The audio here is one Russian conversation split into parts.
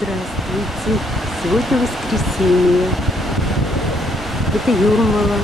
Здравствуйте! Сегодня воскресенье. Это Юрмала.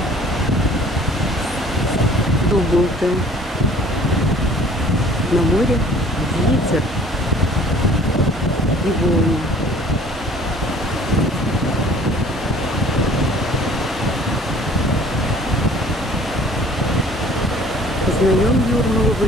Дуболта. На море ветер и волны. Познаем Юрмалу в.